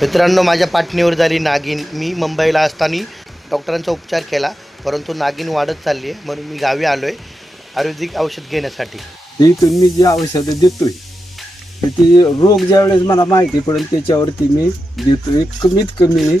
मित्रांनो माझ्या पाटणीवर झाली नागिन. मी मुंबईला असताना डॉक्टरांचा उपचार केला परंतु नागिन वाढत चालली आहे म्हणून मी गावी आलो आहे आयुर्वेदिक औषध घेण्यासाठी. ती तुम्ही जी औषधं देतोय तर ती रोग ज्या वेळेस मला माहिती पडेल त्याच्यावरती मी देतोय. कमीत कमी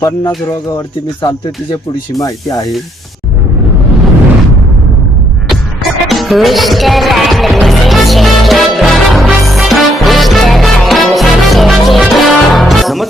पन्नास रोगावरती मी चालतोय तिच्या पुढची माहिती आहे.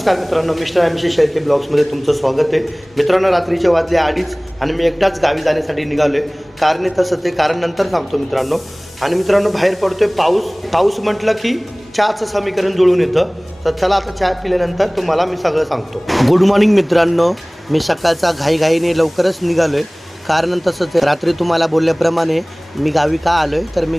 नमस्कार मित्रांनो मिस्टर एमशी शेळके ब्लॉग्समध्ये तुमचं स्वागत आहे. मित्रांनो रात्रीचे वाजले अडीच आणि मी एकटाच गावी जाण्यासाठी निघालो आहे कारण आहे तसं ते कारण नंतर सांगतो मित्रांनो. आणि मित्रांनो बाहेर पडतोय पाऊस. पाऊस म्हटलं की चहाचं समीकरण जुळून येतं. तर चला आता चहा पिल्यानंतर तुम्हाला मी सगळं सांगतो. गुड मॉर्निंग मित्रांनो. मी सकाळचा घाईघाईने लवकरच निघालो आहे कारण तसंच आहे. रात्री तुम्हाला बोलल्याप्रमाणे मी गावी का आलो आहे तर मी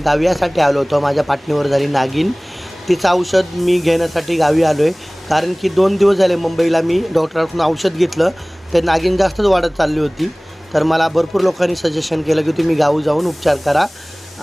गावी यासाठी आलो होतो. माझ्या पाटणीवर झाली नागिन. तिचं औषध मी घेण्यासाठी गावी आलो आहे कारण की दोन दिवस झाले मुंबईला मी डॉक्टरांकडून औषध घेतलं. ते नागिन जास्तच वाढत चालली होती. तर मला भरपूर लोकांनी सजेशन केलं की तुम्ही गावी जाऊन उपचार करा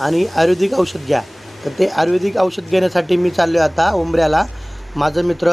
आणि आयुर्वेदिक औषध घ्या. तर ते आयुर्वेदिक औषध घेण्यासाठी मी चाललो आहे आता उंबऱ्याला माझं मित्र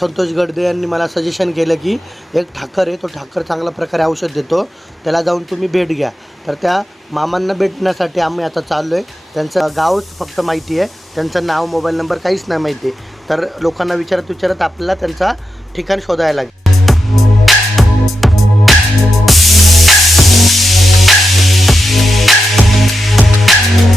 संतोष गडदे यांनी मला सजेशन केलं की एक ठाकर आहे तो ठाकर चांगल्या प्रकारे औषध देतो. त्याला जाऊन तुम्ही भेट घ्या. तर त्या मामांना भेटण्यासाठी आम्ही आता चाललो आहे त्यांचं गावच फक्त माहिती आहे. त्यांचं नाव मोबाईल नंबर काहीच नाही माहिती आहे. तर लोकांना विचारत विचारत आपल्याला त्यांचा ठिकाण शोधायला लागेल.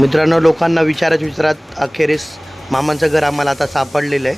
मित्रांनो लोकांना विचारत विचारत अखेरीस मामांचं घर आम्हाला आता सापडलेलं आहे.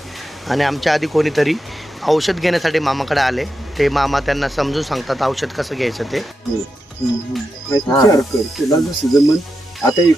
आणि आमच्या आधी कोणीतरी औषध घेण्यासाठी मामाकडे आले. ते मामा त्यांना समजून सांगतात औषध कसं घ्यायचं ते. विचार आता ही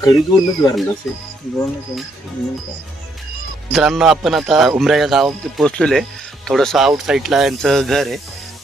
मित्रांनो आपण आता उमऱ्या या गावामध्ये पोहोचलेलो आहे थोडंसं आउट साईडला यांचं घर आहे.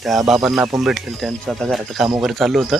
त्या बाबांना आपण भेटलेलं त्यांचं आता घराचं काम वगैरे चालू होतं.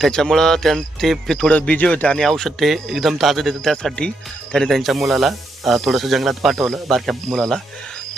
त्याच्यामुळं त्यां ते ते थोडं बिझी होते आणि औषध ते एकदम ताजं देतं त्यासाठी. त्याने त्यांच्या मुलाला थोडंसं जंगलात पाठवलं बारक्या मुलाला.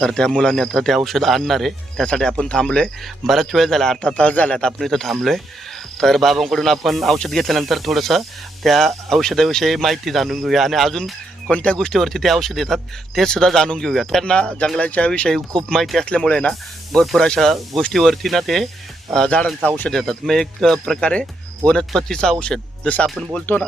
तर त्या मुलांनी आता ते औषध आणणार आहे. त्यासाठी आपण थांबलो आहे बराच वेळ झाला अर्धा तास झाला तर आपण इथं थांबलो आहे तर बाबांकडून आपण औषध घेतल्यानंतर थोडंसं त्या औषधाविषयी माहिती जाणून घेऊया. आणि अजून कोणत्या गोष्टीवरती ते औषध येतात ते सुद्धा जाणून घेऊया. त्यांना जंगलाच्या विषयी खूप माहिती असल्यामुळे ना भरपूर अशा गोष्टीवरती ना ते झाडांचं औषध देतात. मग एक प्रकारे वनस्पतीचं औषध जसं आपण बोलतो ना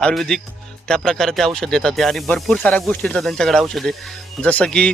आयुर्वेदिक त्या प्रकारे ते औषध देतात. आणि भरपूर साऱ्या गोष्टींचं त्यांच्याकडे औषध आहे. जसं की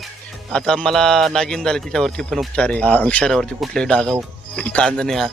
आता मला नागिन झाले तिच्यावरती पण उपचार आहे. अक्षरावरती कुठले डागाव कांदण्या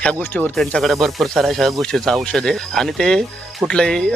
ह्या गोष्टीवर त्यांच्याकडे भरपूर साऱ्या अशा गोष्टीचं औषध आहे. आणि ते कुठलेही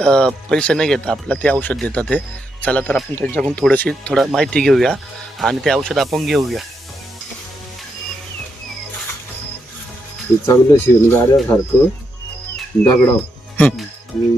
पैसे न घेता आपल्याला ते औषध देतात ते. चला तर आपण त्यांच्याकडून थोडीशी थोडं माहिती घेऊया आणि ते औषध आपण घेऊया. हे चांगलं शेणगाऱ्यासारखं दगडाव.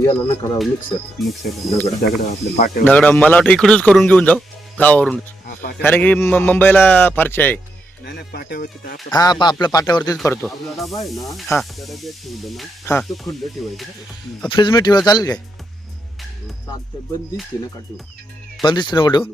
याला ना करावं मिक्सर मिक्सर दगड. दगड आपल्या पाट्या दगड मला वाटतं इकडूनच करून घेऊन जाऊ गावावरूनच. कारण की म- मुंबईला फारचे आहे. नाही नाही पाट्यावरती तर आपलं हा आपल्या पाट्यावरतीच करतो. आपला डबा आहे ना हा. त्या डब्यात ठेवलं ना. तो खुल्लं ठेवायचं. फ्रीजमध्ये ठेवलं चालेल काय? चालतं बंद दिसते ना का ठेवू? बंदिस्त नको ठेवू?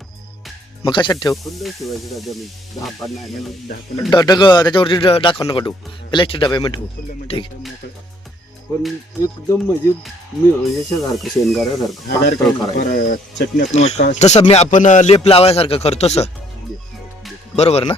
मग कशात ठेव? खुल्लं ठेवायचं डब्यामध्ये दहा पन्नास दहा पंधरा ड- डग त्याच्यावरती ड- दाखव नको ठेवू? प्लॅस्टिक डबे मी ठेवू. म्हणजे ठीक. मोकळं. पण एकदम म्हणजे मी याच्यासारखं शेणगाऱ्यासारखं पातळ करायचं. बरं, चटणी आपण वाटतं तसं मी आपण अं, लेप लावायसारखं करतो तसं बरोबर ना?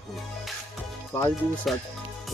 पाच दिवसात.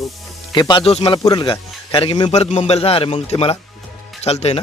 ओके. हे पाच दिवस मला पुरेल का? कारण की मी परत मुंबईला जाणार आहे मग ते मला चालतंय ना?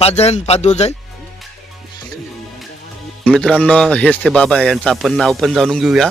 पाच जाईल पाच दिवस जाईल? मित्रांनो हेच ते बाबा आहे यांचं आपण नाव पण जाणून घेऊया.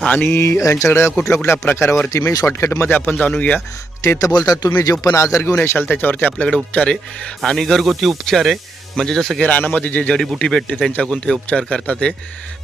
आणि यांच्याकडं कुठल्या कुठल्या प्रकारावरती म्हणजे मी शॉर्टकटमध्ये आपण जाणून घ्या. ते तर बोलतात तुम्ही जे पण आजार घेऊन येशाल त्याच्यावरती आपल्याकडे उपचार आहे. आणि घरगुती उपचार आहे. म्हणजे जसं की रानामध्ये जे जडीबुटी भेटते त्यांच्याकडून ते उपचार करतात ते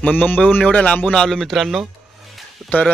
मग मुंबईहून एवढ्या लांबून आलो मित्रांनो तर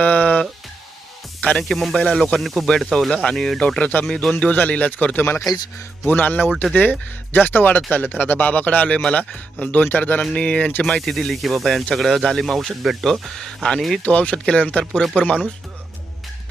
कारण की मुंबईला लोकांनी खूप बेड चावलं आणि डॉक्टरचा मी दोन दिवस झाले इलाज करतोय. मला काहीच गुण आला उलटं ते जास्त वाढत चाललं. तर आता बाबाकडे आलो आहे मला. दोन चार जणांनी यांची माहिती दिली की बाबा यांच्याकडं जालिम औषध भेटतो. आणि तो औषध केल्यानंतर पुरेपूर माणूस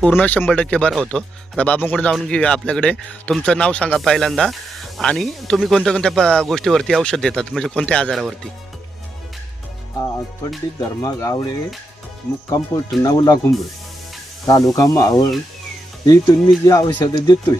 पूर्ण शंभर टक्के बरा होतो. आता बाबांकडून जाऊन घेऊया आपल्याकडे. तुमचं नाव सांगा पहिल्यांदा. आणि तुम्ही कोणत्या कोणत्या प- गोष्टीवरती औषध देतात? म्हणजे कोणत्या आजारावरती? पंडित धर्मा गावडे मुक्काम पोस्ट नवला कुंभरे तालुका मावळ. इथून मी जी औषधं देतोय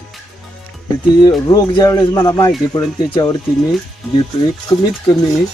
तर ती रोग ज्यावेळेस मला माहिती पडेल त्याच्यावरती मी देतोय. कमीत कमी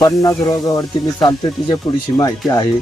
पन्नास रोगावरती मी चालतोय तिच्या पुढची माहिती आहे.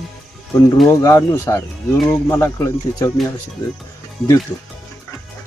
पण रोगानुसार जो रोग मला कळेल त्याच्यावर मी औषधं देतो.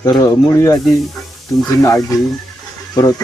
तर मूळ आधी तुमची नाडी परत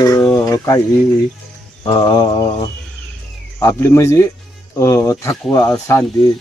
काही आपले म्हणजे थकवा सांदे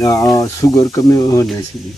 अं, शुगर कमी होण्याची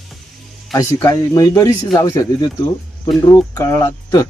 अशी काही म्हणजे बरीचशीच औषधे देतो पण रोग कळला तर.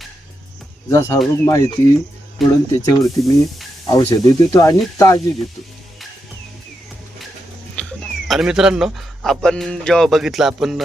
जसा रोग माहिती पडून त्याच्यावरती मी औषधे देतो आणि ताजी देतो. आणि मित्रांनो आपण जेव्हा बघितलं आपण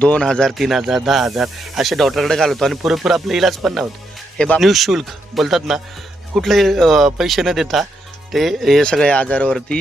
दोन हजार तीन हजार दहा हजार असे डॉक्टरकडे घालवतो आणि पुरेपूर आपलं इलाज पण नव्हतं. हे बा निशुल्क बोलतात ना कुठलेही पैसे न देता ते हे सगळ्या आजारावरती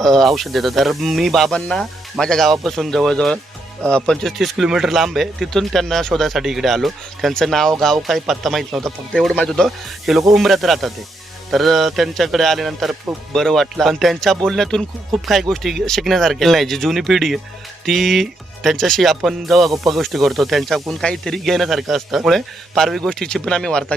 औषध देतात. तर मी बाबांना माझ्या गावापासून जवळजवळ पंचवीस तीस किलोमीटर लांब आहे. तिथून त्यांना शोधायसाठी इकडे आलो. त्यांचं नाव गाव काही पत्ता माहीत नव्हता. फक्त एवढं माहीत होतं हे लोक उमऱ्यात राहतात ते. तर त्यांच्याकडे आल्यानंतर खूप बरं वाटलं. पण त्यांच्या बोलण्यातून खूप खूप काही गोष्टी शिकण्यासारख्या नाही जी जुनी पिढी आहे ती त्यांच्याशी आपण जेव्हा गप्पा गोष्टी करतो त्यांच्याकडून काहीतरी घेण्यासारखं असतं. त्यामुळे पारवी गोष्टीची पण आम्ही वार्ता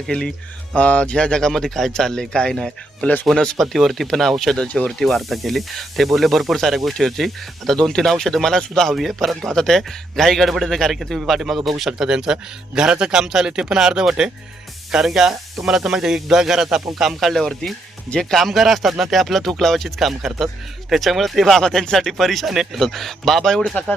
केली. ह्या जगामध्ये काय चाललंय काय नाही. प्लस वनस्पतीवरती पण औषधाची वरती वार्ता केली. ते बोलले भरपूर साऱ्या गोष्टीवरती. आता दोन तीन औषधं मला सुद्धा हवी आहे परंतु आता ते घाई गडबडीचे कार्यक्रम तुम्ही पाठीमागं बघू शकता त्यांचं. घराचं काम चालू आहे ते पण अर्धवट आहे. कारण का तुम्हाला तर माहिती आहे एकदा घरात आपण काम काढल्यावरती जे कामगार असतात ना ते आपलं थूक लावायचीच काम करतात. त्याच्यामुळे ते बाबा त्यांच्यासाठी परेशान येतात बाबा एवढे सकाळ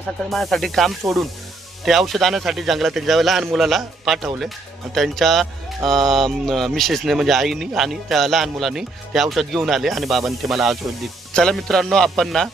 सकाळी माझ्यासाठी काम सोडून ते औषध आणण्यासाठी जंगलात त्यांच्या लहान मुलाला पाठवले. त्यांच्या मिसेसने म्हणजे आईनी आणि त्या लहान मुलांनी ते औषध घेऊन आले आणि बाबांनी ते मला औषध दिले. चला मित्रांनो आपण ना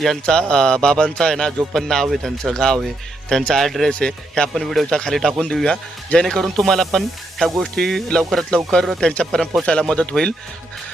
यांचा बाबांचा आहे ना जो पण नाव आहे त्यांचं गाव आहे त्यांचा ॲड्रेस आहे हे आपण व्हिडिओच्या खाली टाकून देऊया. जेणेकरून तुम्हाला पण ह्या गोष्टी लवकरात लवकर त्यांच्यापर्यंत पोचायला मदत होईल.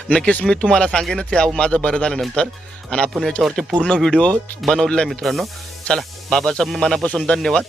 नक्कीच मी तुम्हाला सांगेनच यावं माझं बरं झाल्यानंतर आणि आपण याच्यावरती पूर्ण व्हिडिओ बनवलेला आहे मित्रांनो. चला बाबाचा मनापासून धन्यवाद.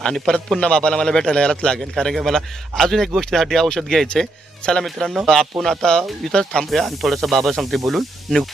आणि परत पुन्हा बाबाला मला भेटायला यायलाच लागेल कारण की मला अजून एक गोष्टीसाठी औषध घ्यायचं आहे चला मित्रांनो आपण आता इथंच थांबूया आणि थोडंसं बाबा सांगते बोलून निघू.